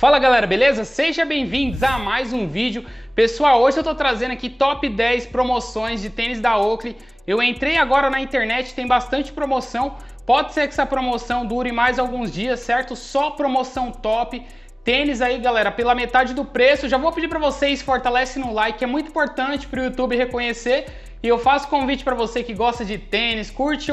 Fala galera, beleza? Sejam bem-vindos a mais um vídeo. Pessoal, hoje eu tô trazendo aqui top 10 promoções de tênis da Oakley. Eu entrei agora na internet, tem bastante promoção. Pode ser que essa promoção dure mais alguns dias, certo? Só promoção top. Tênis aí, galera, pela metade do preço. Já vou pedir para vocês, fortalece no like, é muito importante para o YouTube reconhecer. E eu faço convite para você que gosta de tênis, curte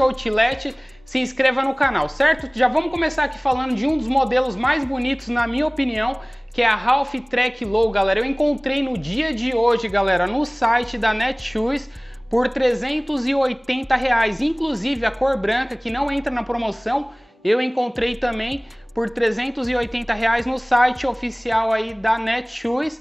outlet, se inscreva no canal, certo? Já vamos começar aqui falando de um dos modelos mais bonitos, na minha opinião, que é a Ralph Trek Low, galera. Eu encontrei no dia de hoje, galera, no site da Netshoes por 380 reais. Inclusive a cor branca, que não entra na promoção, eu encontrei também por 380 reais no site oficial aí da Netshoes.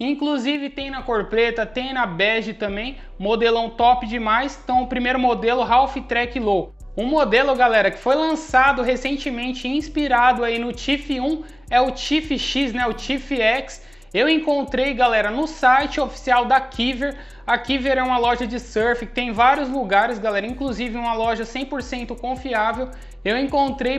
Inclusive tem na cor preta, tem na bege também, modelão top demais. Então o primeiro modelo Ralph Trek Low. Um modelo, galera, que foi lançado recentemente, inspirado aí no TIFF 1, é o TIFF X, né, o TIFF X. Eu encontrei, galera, no site oficial da Kiver. A Kiver é uma loja de surf que tem vários lugares, galera, inclusive uma loja 100% confiável. Eu encontrei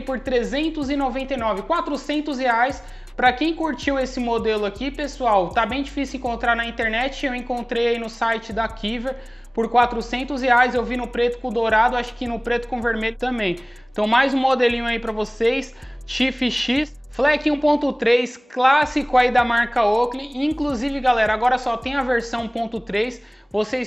por 399, 400 reais para quem curtiu esse modelo aqui, pessoal, tá bem difícil encontrar na internet, eu encontrei aí no site da Kiver por 400 reais, eu vi no preto com dourado, acho que no preto com vermelho também. Então mais um modelinho aí para vocês, Chief X, Fleck 1.3, clássico aí da marca Oakley, inclusive galera, agora só tem a versão 1.3, vocês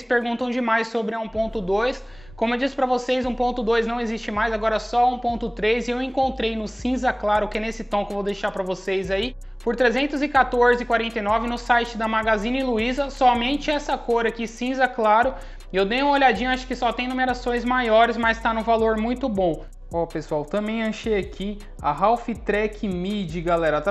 perguntam demais sobre a 1.2, como eu disse para vocês, 1.2 não existe mais, agora só 1.3 e eu encontrei no cinza claro, que é nesse tom que eu vou deixar para vocês aí, por R$ 314,49 no site da Magazine Luiza, somente essa cor aqui, cinza claro. Eu dei uma olhadinha, acho que só tem numerações maiores, mas está no valor muito bom. Ó, pessoal, também achei aqui a Ralph Trek Mid, galera. Tá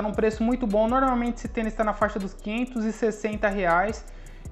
num preço muito bom. Normalmente esse tênis está na faixa dos 560 reais.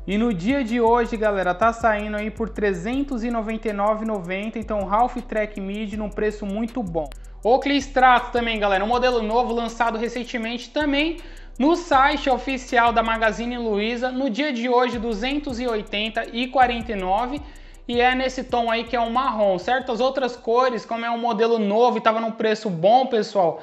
E no dia de hoje, galera, tá saindo aí por R$ 399,90, então Ralph Track Mid num preço muito bom. Oakley Strato também, galera, um modelo novo lançado recentemente também no site oficial da Magazine Luiza, no dia de hoje R$ 280,49 e é nesse tom aí que é o marrom, certo? As outras cores, como é um modelo novo e estava num preço bom, pessoal,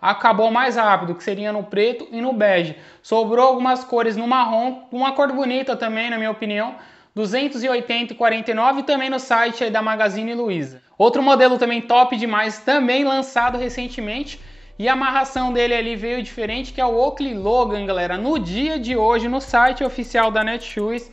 acabou mais rápido, que seria no preto e no bege. Sobrou algumas cores no marrom, uma cor bonita também, na minha opinião, 280,49 e também no site aí da Magazine Luiza. Outro modelo também top demais, também lançado recentemente, e a amarração dele ali veio diferente, que é o Oakley Logan, galera. No dia de hoje, no site oficial da Netshoes,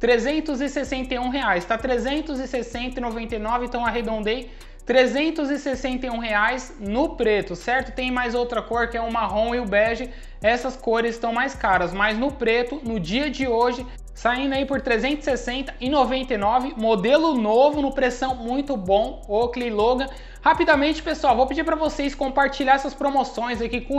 361 reais, tá 360,99, então arredondei 361 reais no preto, certo? Tem mais outra cor que é o marrom e o bege, essas cores estão mais caras, mas no preto, no dia de hoje, saindo aí por 360,99, modelo novo no pressão muito bom, Oakley Logan. Rapidamente, pessoal, vou pedir para vocês compartilhar essas promoções aqui com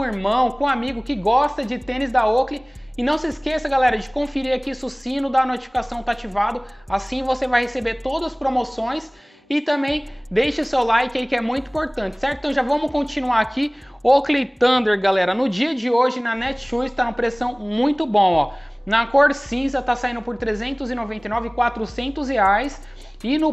o irmão, com o amigo que gosta de tênis da Oakley e não se esqueça, galera, de conferir aqui se o sino da notificação está ativado. Assim você vai receber todas as promoções e também deixe seu like aí que é muito importante, certo? Então já vamos continuar aqui. Oakley Thunder, galera, no dia de hoje na Netshoes está na pressão muito bom, ó. Na cor cinza tá saindo por 399 400 reais e no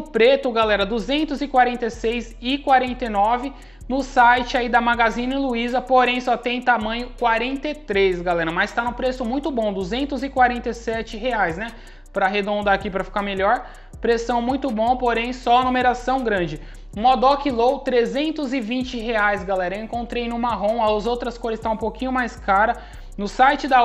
preto, galera, 246,49 no site aí da Magazine Luiza, porém só tem tamanho 43, galera, mas tá no preço muito bom, 247 reais, né? Para arredondar aqui para ficar melhor, pressão muito bom, porém só numeração grande. Modoc Low 320 reais, galera. Eu encontrei no marrom, as outras cores estão tá um pouquinho mais cara. No site da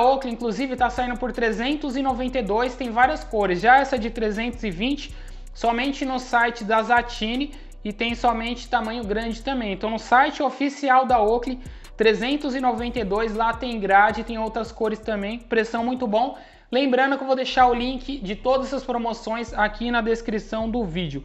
Oakley, inclusive, está saindo por 392, tem várias cores. Já essa de 320, somente no site da Zatini e tem somente tamanho grande também. Então no site oficial da Oakley, 392, lá tem grade, tem outras cores também, pressão muito bom. Lembrando que eu vou deixar o link de todas essas promoções aqui na descrição do vídeo.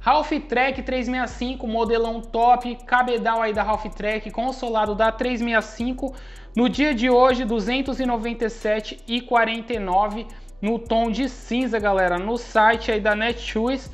Ralph Trek 365, modelão top, cabedal aí da Ralph Trek, consolado da 365, no dia de hoje 297,49 no tom de cinza, galera, no site aí da Netshoes.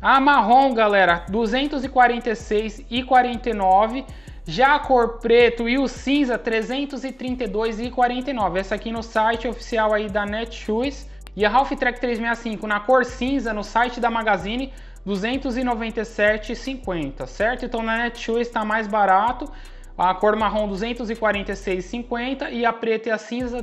A marrom, galera, 246,49. Já a cor preto e o cinza, 332,49. Essa aqui no site oficial aí da Netshoes. E a Half Track 365 na cor cinza no site da Magazine, 297,50, certo? Então na Netshoes está mais barato. A cor marrom 246,50 e a preta e a cinza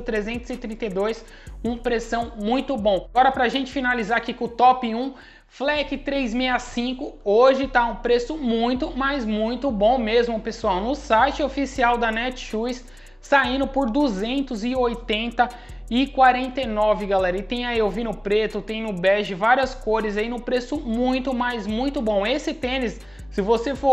332, um pressão muito bom. Agora pra gente finalizar aqui com o top 1, Fleck 365, hoje tá um preço muito, mas muito bom mesmo, pessoal. No site oficial da Netshoes, saindo por 280 e 49, galera. E tem aí, eu vi no preto, tem no bege, várias cores aí no preço muito, mas muito bom. Esse tênis, se você for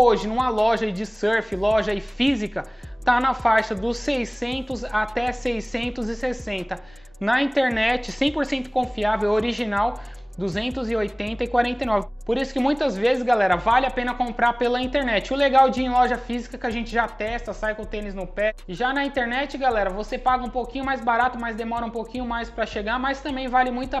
hoje numa loja de surf, loja física, tá na faixa dos 600 até 660. Na internet, 100% confiável, original, 280 e 49. Por isso que muitas vezes, galera, vale a pena comprar pela internet. O legal de ir em loja física é que a gente já testa, sai com o tênis no pé. Já na internet, galera, você paga um pouquinho mais barato, mas demora um pouquinho mais para chegar, mas também vale muito a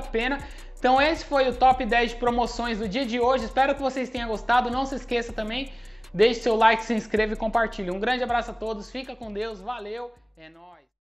pena. Então esse foi o top 10 de promoções do dia de hoje. Espero que vocês tenham gostado. Não se esqueça também, deixe seu like, se inscreva e compartilhe. Um grande abraço a todos, fica com Deus, valeu, é nóis.